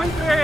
ముఖ్యమంత్రి.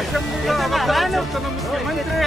అసెంబ్లీలో అబద్ధాలు చెప్తున్న ముఖ్యమంత్రి.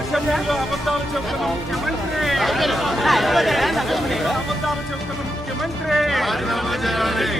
అసెంబ్లీలో అబద్ధాలు చెప్తున్న ముఖ్యమంత్రి. అబద్ధాలు చెప్తున్న ముఖ్యమంత్రి.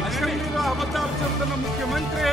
అసెంబ్లీలో అబద్ధాలు చెప్తున్న ముఖ్యమంత్రి.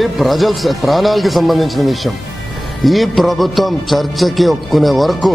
ఈ ప్రజల ప్రాణాలకి సంబంధించిన విషయం. ఈ ప్రభుత్వం చర్చకి ఒప్పుకునే వరకు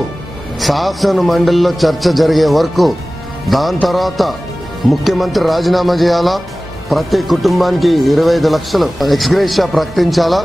శాసన మండలిలో చర్చ జరిగే వరకు దాని తర్వాత ముఖ్యమంత్రి రాజీనామా చేయాలా? ప్రతి కుటుంబానికి ఇరవై ఐదు లక్షలు ఎక్స్గ్రేషియా ప్రకటించాలా?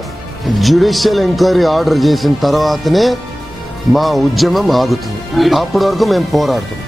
జ్యుడిషియల్ ఎంక్వైరీ ఆర్డర్ చేసిన తర్వాతనే మా ఉద్యమం ఆగుతుంది. అప్పటి వరకు మేము పోరాడుతాం.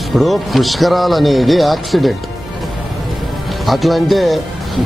ఇప్పుడు పుష్కరాలు అనేది యాక్సిడెంట్. అట్లా అంటే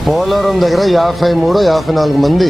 పోలవరం దగ్గర యాభై మూడు యాభై నాలుగు మంది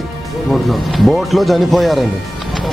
బోట్లో. చనిపోయారండి.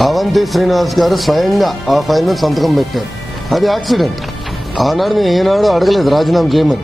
అవంతి శ్రీనివాస్ గారు స్వయంగా ఆ ఫైల్ మీద సంతకం పెట్టారు. అది యాక్సిడెంట్. ఆనాడు మేము ఏనాడు అడగలేదు రాజీనామా చేయమని.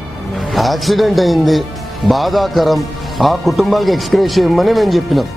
యాక్సిడెంట్ అయింది బాధాకరం. ఆ కుటుంబాలకు ఎక్స్క్రేస్ చేయమని మేము చెప్పినాం.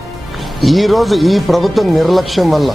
ఈరోజు ఈ ప్రభుత్వం నిర్లక్ష్యం వల్ల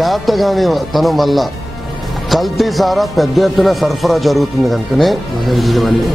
చేతగాని తనం వల్ల కల్తీ సారా పెద్ద ఎత్తున సరఫరా జరుగుతుంది కనుకనే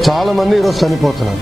చాలా మంది ఈరోజు చనిపోతున్నారు.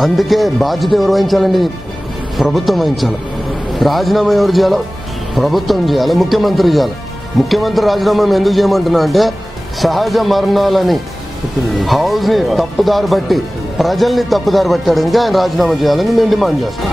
అందుకే బాధ్యత ఎవరు వహించాలండి? ప్రభుత్వం వహించాలి. రాజీనామా ఎవరు చేయాలో ప్రభుత్వం చేయాలి ముఖ్యమంత్రి చేయాలి. ముఖ్యమంత్రి రాజీనామా మేము ఎందుకు చేయమంటున్నా అంటే సహజ మరణాలని హౌస్ని తప్పుదారు బట్టి ప్రజల్ని తప్పుదారు పట్టాడు. ఇంకా ఆయన రాజీనామా చేయాలని మేము డిమాండ్ చేస్తాం